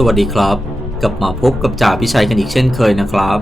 สวัสดีครับ กลับมาพบกับจ่าพิชัยกันอีกเช่นเคยนะครับ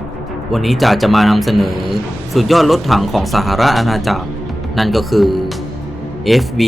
วันนี้จ่าจะมานำเสนอ สุดยอดรถถังของสหรัฐอาณาจักร นั่นก็คือ FB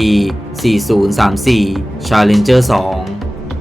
4034 Challenger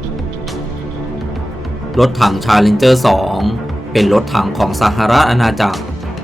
2 รถถัง Challenger 2 เป็นรถถังของสหรัฐอาณาจักร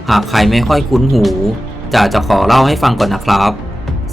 หากใครไม่ค่อยคุ้นหูจ่าจะขอเล่าให้ฟังก่อนนะครับ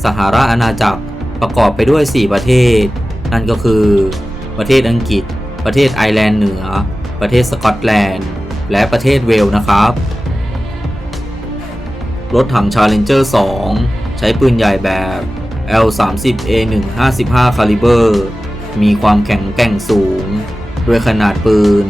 สหรัฐอาณาจักรประกอบไปด้วย 4 ประเทศ นั่นก็คือประเทศอังกฤษ ประเทศไอร์แลนด์เหนือ ประเทศสกอตแลนด์ และประเทศเวลนะครับ รถถัง Challenger 2 ใช้ปืนใหญ่แบบ L30A1 55 caliber มีความแข็งแกร่งสูง ด้วยขนาดปืน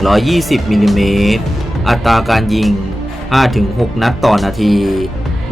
120มิลลิเมตร อัตราการยิง 5-6 นัดต่อนาที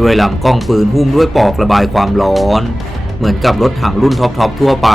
ด้วยลำกล้องปืนหุ้มด้วยปลอกระบายความร้อน เหมือนกับรถถังรุ่นท็อปๆทั่วไป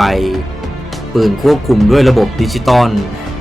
ปืนควบคุมด้วยระบบดิจิตอล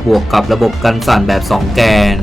บวกกับระบบกันสั่นแบบ 2 แกน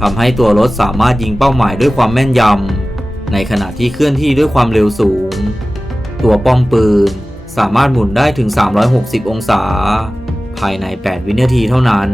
ทำให้ตัวรถสามารถยิงเป้าหมายด้วยความแม่นยำในขณะที่เคลื่อนที่ด้วยความเร็วสูง ตัวป้อมปืนสามารถหมุนได้ถึง 360 องศา ภายใน 8 วินาทีเท่านั้น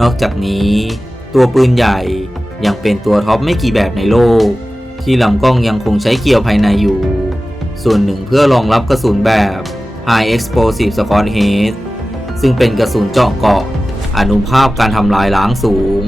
นอกจากนี้ ตัวปืนใหญ่ยังเป็นตัวท็อปไม่กี่แบบในโลก ที่ลำกล้องยังคงใช้เกลียวภายในอยู่ ส่วนหนึ่งเพื่อรองรับกระสุนแบบ High Explosive Scott Head ซึ่งเป็นกระสุนเจาะเกาะ อนุภาพการทำลายล้างสูง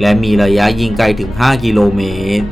และมีระยะยิงไกลถึง 5 กิโลเมตร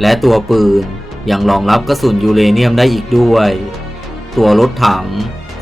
และตัวปืนยังรองรับกระสุนยูเรเนียมได้อีกด้วย ตัวรถถัง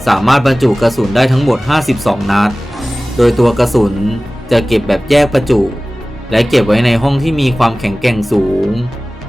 สามารถบรรจุกระสุนได้ทั้งหมด 52 นัด โดยตัวกระสุนจะเก็บแบบแยกประจุ และเก็บไว้ในห้องที่มีความแข็งแกร่งสูง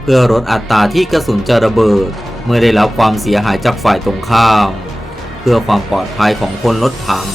เพื่อลดอัตราที่กระสุนจะระเบิด เมื่อได้รับความเสียหายจากฝ่ายตรงข้าม พื่อความปลอดภัยของคนรถถัง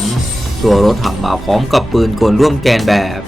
ตัวรถถังมาพร้อมกับปืนกลร่วมแกนแบบ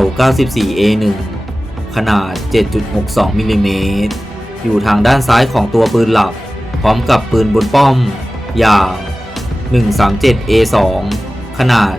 L94A1 ขนาด 7.62มิลลิเมตรอยู่ทางด้านซ้ายของตัวปืนหลัก พร้อมกับปืนบนป้อม อย่าง 137A2 ขนาด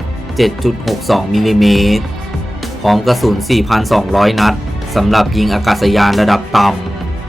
7.62มิลลิเมตรพร้อมกระสุน 4,200 นัดสำหรับยิงอากาศยานระดับต่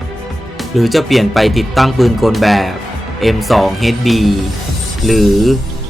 ำ หรือจะเปลี่ยนไปติดตั้งปืนกลแบบ M2HB หรือ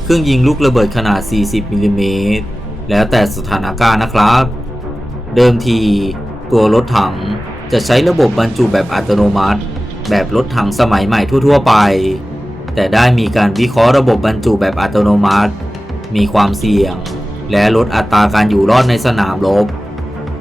เครื่องยิงลูกระเบิดขนาด 40มิลลิเมตรแล้วแต่สถานการณ์นะครับ เดิมทีตัวรถถังจะใช้ระบบบรรจุแบบอัตโนมัติ แบบรถถังสมัยใหม่ทั่ว ๆ ไป แต่ได้มีการวิเคราะห์ระบบบรรจุแบบอัตโนมัติ มีความเสี่ยง และลดอัตราการอยู่รอดในสนามรบ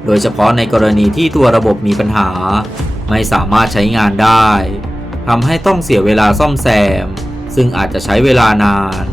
โดยเฉพาะในกรณีที่ตัวระบบมีปัญหา ไม่สามารถใช้งานได้ทำให้ต้องเสียเวลาซ่อมแซม ซึ่งอาจจะใช้เวลานาน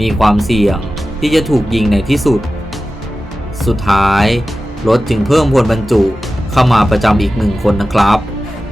มีความเสี่ยงที่จะถูกยิงในที่สุด สุดท้าย รถจึงเพิ่มพลบรรจุเข้ามาประจำอีกหนึ่งคนนะครับ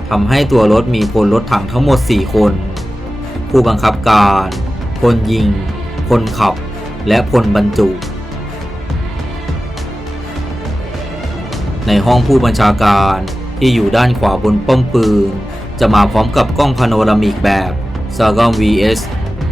ทำให้ตัวรถมีพลรถถังทั้งหมด 4 คน ผู้บังคับการพลยิงพลขับ และพลบรรจุ ในห้องผู้บัญชาการที่อยู่ด้านขวาบนป้อมปืน จะมาพร้อมกับกล้องพาโนรามิกแบบ s a g o m VS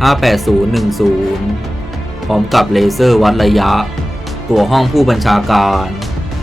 58010 พร้อมกับเลเซอร์วัดระยะ ตัวห้องผู้บัญชาการ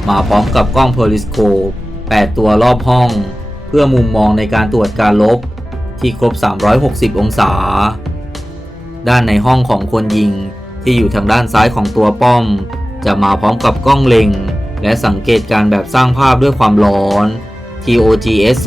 มาพร้อมกับกล้องเพอริสโคป 8 ตัวรอบห้อง เพื่อมุมมองในการตรวจการลบ ที่ครบ 360 องศา ด้านในห้องของคนยิงที่อยู่ทางด้านซ้ายของตัวป้อม จะมาพร้อมกับกล้องเล็ง และสังเกตการแบบสร้างภาพด้วยความร้อน TOGS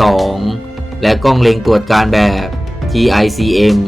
2และกล้องเล็งตรวจการแบบ TICM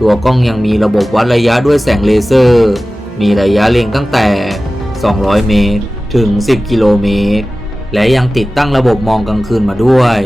ตัวกล้องยังมีระบบวัดระยะด้วยแสงเลเซอร์ มีระยะเล็งตั้งแต่ 200 เมตร ถึง 10 กิโลเมตร และยังติดตั้งระบบมองกลางคืนมาด้วย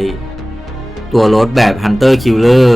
ตัวรถแบบ Hunter Killer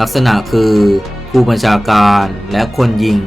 ลักษณะคือผู้บัญชาการและคนยิง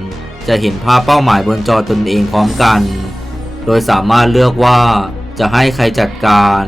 จะเห็นภาพเป้าหมายบนจอตนเองพร้อมกัน โดยสามารถเลือกว่าจะให้ใครจัดการ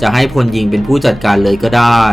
จะให้พลยิงเป็นผู้จัดการเลยก็ได้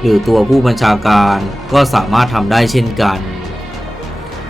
หรือตัวผู้บัญชาการก็สามารถทำได้เช่นกัน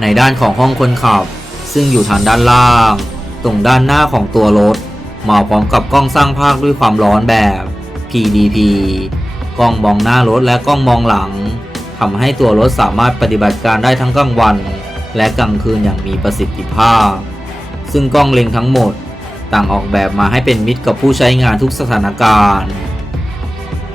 ในด้านของห้องคนขับ ซึ่งอยู่ทางด้านล่าง ตรงด้านหน้าของตัวรถมาพร้อมกับกล้องสร้างภาพด้วยความร้อนแบบ PDP กล้องมองหน้ารถและกล้องมองหลังทำให้ตัวรถสามารถปฏิบัติการได้ทั้งกลางวัน และกลางคืนอย่างมีประสิทธิภาพ ซึ่งกล้องเล็งทั้งหมด ต่างออกแบบมาให้เป็นมิตรกับผู้ใช้งานทุกสถานการณ์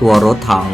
ตัวรถถัง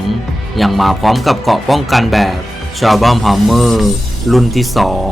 ยังมาพร้อมกับเกราะป้องกันแบบชาร์บัมฮัมเมอร์รุ่นที่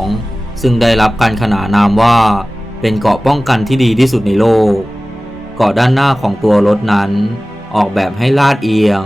2 ซึ่งได้รับการขนานนามว่า เป็นเกราะป้องกันที่ดีที่สุดในโลก เกราะด้านหน้าของตัวรถนั้น ออกแบบให้ลาดเอียง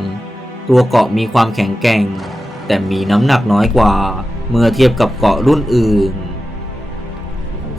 ตัวเกราะมีความแข็งแกร่ง แต่มีน้ำหนักน้อยกว่า เมื่อเทียบกับเกราะรุ่นอื่น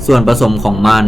ส่วนผสมของมัน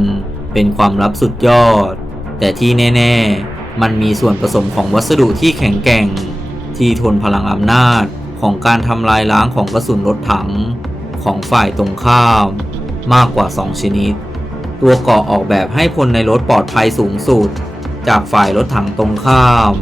เป็นความลับสุดยอด แต่ที่แน่ ๆ มันมีส่วนผสมของวัสดุที่แข็งแกร่ง ที่ทนพลังอำนาจของการทำลายล้างของกระสุนรถถังของฝ่ายตรงข้ามมากกว่า 2 ชนิด ตัวเกาะออกแบบให้พลในรถปลอดภัยสูงสุด จากฝ่ายรถถังตรงข้าม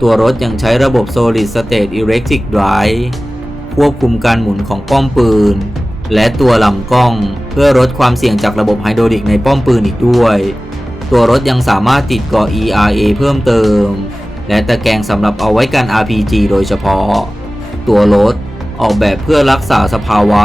ตัวรถยังใช้ระบบ Solid State Electric Drive ควบคุมการหมุนของป้อมปืน และตัวลำกล้องเพื่อลดความเสี่ยงจากระบบไฮดรอลิกในป้อมปืนอีกด้วย ตัวรถยังสามารถติดเกาะ ERA เพิ่มเติม และตะแกรงสำหรับเอาไว้กัน RPG โดยเฉพาะ ตัวรถออกแบบเพื่อรักษาสภาวะ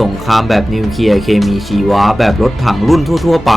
สงครามแบบนิวเคลียร์เคมีชีวะแบบรถถังรุ่นทั่ว ๆ ไป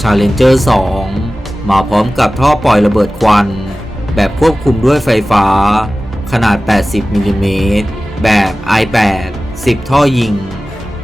Challenger 2 มาพร้อมกับท่อปล่อยระเบิดควัน แบบควบคุมด้วยไฟฟ้า ขนาด 80มิลลิเมตรแบบ i8 10 ท่อยิง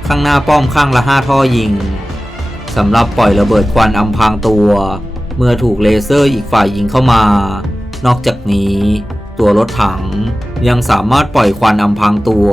ข้างหน้าป้อมข้างละ 5 ท่อยิง สำหรับปล่อยระเบิดควันอำพรางตัว เมื่อถูกเลเซอร์อีกฝ่ายยิงเข้ามา นอกจากนี้ ตัวรถถังยังสามารถปล่อยควันอำพรางตัว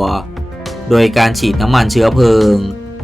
โดยการฉีดน้ำมันเชื้อเพลิง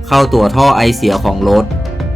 เข้าตัวท่อไอเสียของรถ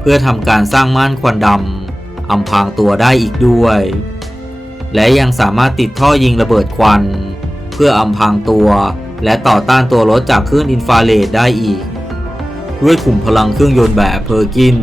เพื่อทำการสร้างม่านควันดำอำพรางตัวได้อีกด้วย และยังสามารถติดท่อยิงระเบิดควัน เพื่ออำพรางตัว และต่อต้านตัวรถจากคลื่นอินฟราเรดได้อีก ด้วยขุมพลังเครื่องยนต์แบบเพอร์กิน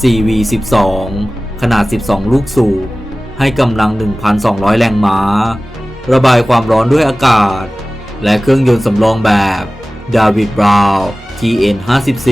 CV12 ขนาด 12 ลูกสูบ ให้กำลัง 1,200 แรงม้า ระบายความร้อนด้วยอากาศ และเครื่องยนต์สำรองแบบ David Brown TN54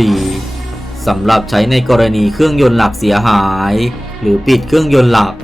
สำหรับใช้ในกรณีเครื่องยนต์หลักเสียหาย หรือปิดเครื่องยนต์หลัก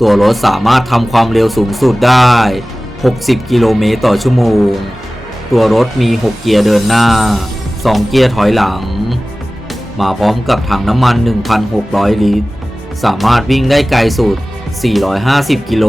ตัวรถสามารถทำความเร็วสูงสุดได้ 60 กิโลเมตรต่อชั่วโมง ตัวรถมี 6 เกียร์เดินหน้า 2 เกียร์ถอยหลัง มาพร้อมกับถังน้ำมัน 1,600 ลิตร สามารถวิ่งได้ไกลสุด 450 กิโล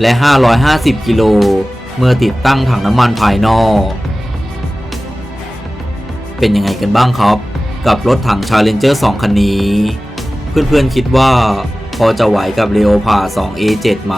และ 550 กิโล เมื่อติดตั้งถังน้ำมันภายนอก เป็นยังไงกันบ้างครับ กับรถถัง Challenger 2 คันนี้ เพื่อนๆคิดว่าพอจะไหวกับ Leopard 2 A7 ไหม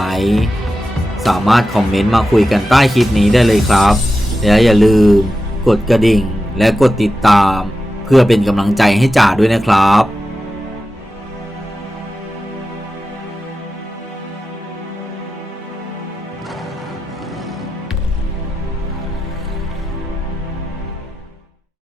สามารถคอมเมนต์มาคุยกันใต้คลิปนี้ได้เลยครับ และอย่าลืมกดกระดิ่ง และกดติดตาม เพื่อเป็นกำลังใจให้จ่าด้วยนะครับ